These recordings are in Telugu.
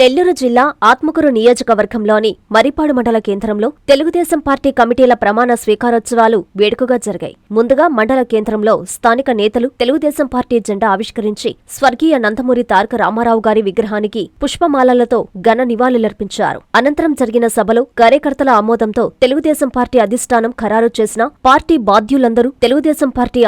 నెల్లూరు జిల్లా ఆత్మకూరు నియోజకవర్గంలోని మరిపాడు మండల కేంద్రంలో తెలుగుదేశం పార్టీ కమిటీల ప్రమాణ స్వీకారోత్సవాలు వేడుకగా జరిగాయి. ముందుగా మండల కేంద్రంలో స్థానిక నేతలు తెలుగుదేశం పార్టీ జెండా ఆవిష్కరించి స్వర్గీయ నందమూరి తారక రామారావు గారి విగ్రహానికి పుష్పమాలలతో ఘన నివాళులర్పించారు. అనంతరం జరిగిన సభలో కార్యకర్తల ఆమోదంతో తెలుగుదేశం పార్టీ అధిష్టానం ఖరారు చేసిన పార్టీ బాధ్యులందరూ తెలుగుదేశం పార్టీ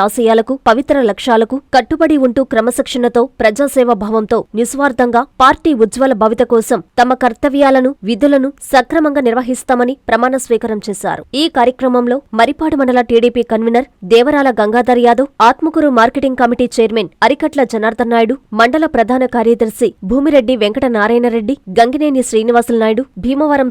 ఆశయాలకు పవిత్ర లక్ష్యాలకు కట్టుబడి ఉంటూ క్రమశిక్షణతో ప్రజాసేవ భావంతో నిస్వార్థంగా పార్టీ ఉజ్వల భవిత కోసం తమ కర్తవ్యాలను విధులను సక్రమంగా నిర్వహిస్తామని ప్రమాణ స్వీకారం చేశారు. ఈ కార్యక్రమంలో మరిపాడు మండల TDP convenor Devarala Gangadhar Yadav Atmakur marketing committee chairman Arikatla Janardhan Naidu మండల ప్రధాన కార్యదర్శి భూమిరెడ్డి వెంకట నారాయణరెడ్డి గంగినేని శ్రీనివాసులు నాయుడు భీమవరం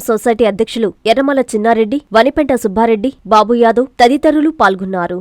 సొసైటీ అధ్యక్షులు ఎర్రమల చిన్నారెడ్డి వనిపెంట సుబ్బారెడ్డి బాబు యాదవ్ తదితరులు పాల్గొన్నారు.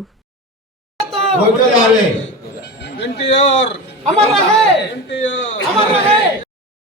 ఎన్టీఆర్. అమర్ రహే. ఎన్టీఆర్ అమర్ రహే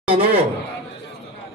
అను.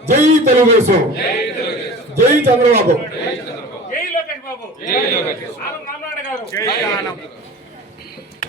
జై తెలుగుదేశం. జై చంద్రబాబు. జై లోకేష్ బాబు. జై లోకేష్ ఆనం రామనాయుడు గారు జై ఆనం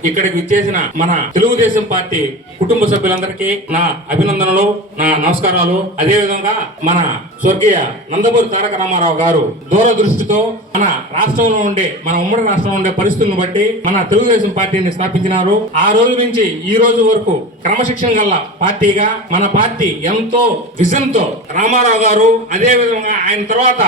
ఇక్కడికి విచ్చేసిన మన తెలుగుదేశం పార్టీ కుటుంబ సభ్యులందరికీ నా అభినందనలు నా నమస్కారాలు. అదే విధంగా మన స్వర్గీయ నందమూరి తారక రామారావు గారు దూరదృష్టితో మన రాష్ట్రంలో ఉండే మన ఉమ్మడి రాష్ట్రంలో ఉండే పరిస్థితులను బట్టి మన తెలుగుదేశం పార్టీని స్థాపించినారు. ఆ రోజు నుంచి ఈ రోజు వరకు క్రమశిక్షణ గల పార్టీగా మన పార్టీ ఎంతో విజన్తో రామారావు గారు అదే విధంగా ఆయన తర్వాత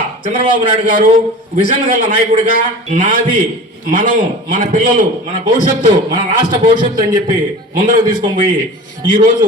చంద్రబాబు నాయుడు గారు విజన్ గల నాయకుడిగా నాది మనం మన పిల్లలు మన భవిష్యత్తు మన రాష్ట్ర భవిష్యత్తు అని చెప్పి ముందరకు తీసుకొని పోయి ఈరోజు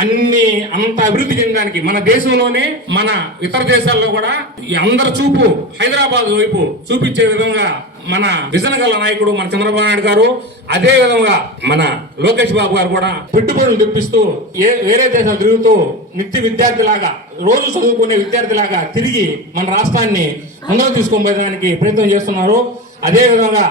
అన్ని అంత అభివృద్ధి చెందడానికి మన దేశంలోనే మన ఇతర దేశాల్లో కూడా ఈ అందరి చూపు హైదరాబాద్ వైపు చూపించే విధంగా మన విజన గల నాయకుడు మన చంద్రబాబు నాయుడు గారు అదే విధంగా మన లోకేష్ బాబు గారు కూడా పెట్టుబడులు తెప్పిస్తూ ఏ వేరే దేశాలు తిరుగుతూ నిత్య విద్యార్థిలాగా రోజు చదువుకునే విద్యార్థిలాగా తిరిగి మన రాష్ట్రాన్ని ముందుకు తీసుకొని పోయడానికి ప్రయత్నం చేస్తున్నారు. అదేవిధంగా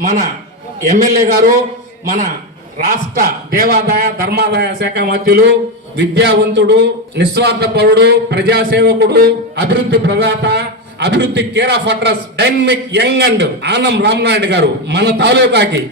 మన ఎమ్మెల్యే గారు మన రాష్ట్ర దేవాదాయ ధర్మాదాయ శాఖ మంత్రులు విద్యావంతుడు నిస్వార్థ పరుడు ప్రజాసేవకుడు అభివృద్ధి ప్రదాత అభివృద్ధి care of address dynamic young and Anam Ramanaidu గారు మన తాలూకాకి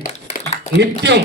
నిత్యం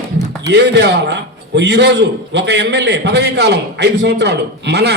ఏమి తేవాలా? ఈరోజు ఒక ఎమ్మెల్యే పదవీ కాలం ఐదు సంవత్సరాలు మన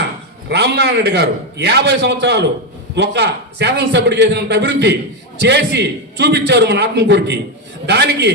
రామనారాయణ గారు యాభై సంవత్సరాలు ఒక శాసనసభ్యుడు చేసినంత అభివృద్ధి చేసి చూపించారు మన ఆత్మకూరికి. దానికి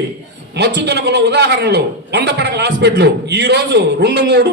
మచ్చు తునకలో ఉదాహరణలు వంద పడకల హాస్పిటల్ ఈ రోజు రెండు మూడు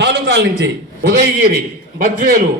తాలూకాల నుంచి ఉదయగిరి బద్వేలు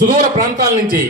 సుదూర ప్రాంతాల నుంచి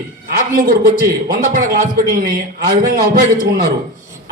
ఆత్మకూరుకు వచ్చి వంద పడకల హాస్పిటల్ని ఆ విధంగా ఉపయోగించుకున్నారు.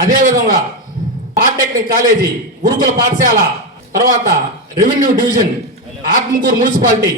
అదేవిధంగా పాలిటెక్నిక్ కాలేజీ గురుకుల పాఠశాల తర్వాత రెవెన్యూ డివిజన్ ఆత్మకూరు మున్సిపాలిటీ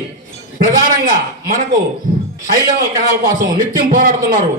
ప్రధానంగా మనకు హై లెవెల్ కెనాల్ కోసం నిత్యం పోరాడుతున్నారు.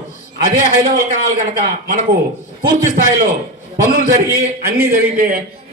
అదే హై లెవెల్ కెనాల్ కనుక మనకు పూర్తి స్థాయిలో పనులు జరిగి అన్నీ జరిగితే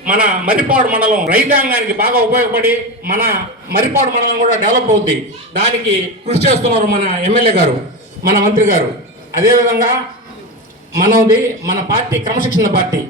మన మరిపాడు మండలం రైతాంగానికి బాగా ఉపయోగపడి మన మరిపాడు మండలం కూడా డెవలప్ అవుద్ది. దానికి కృషి చేస్తున్నారు మన ఎమ్మెల్యే గారు మన మంత్రి గారు. అదేవిధంగా మనది మన పార్టీ క్రమశిక్షణ పార్టీ.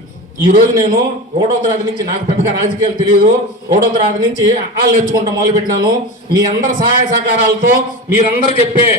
ఈ రోజు నేను ఒకటో తరగతి నుంచి నాకు పెద్దగా రాజకీయాలు తెలియదు. ఒకటో తరగతి నుంచి అక్కాలు నేర్చుకుంటా మొదలుపెట్టినాను. మీ అందరి సహాయ సహకారాలతో మీరందరూ చెప్పే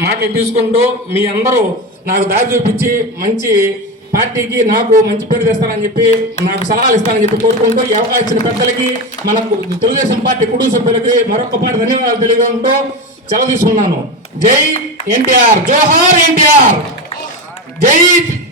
మాటలు తీసుకుంటూ మీ అందరూ నాకు దారి చూపించి మంచి పార్టీకి నాకు మంచి పేరు తెస్తానని చెప్పి నాకు సలహాలు ఇస్తానని చెప్పి కోరుకుంటూ ఈ అవకాశం ఇచ్చిన పెద్దలకి మనకు తెలుగుదేశం పార్టీ కుటుంబ సభ్యులకి మరొక పాటి ధన్యవాదాలు తెలియజేస్తూ సెలవు తీసుకున్నాను. జై ఎన్టీఆర్ జోహార్ ఎన్టీఆర్! జై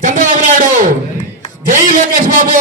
చంద్రబాబు నాయుడు! జై లోకేష్ బాబు!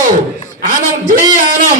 ఆనం జై ఆనం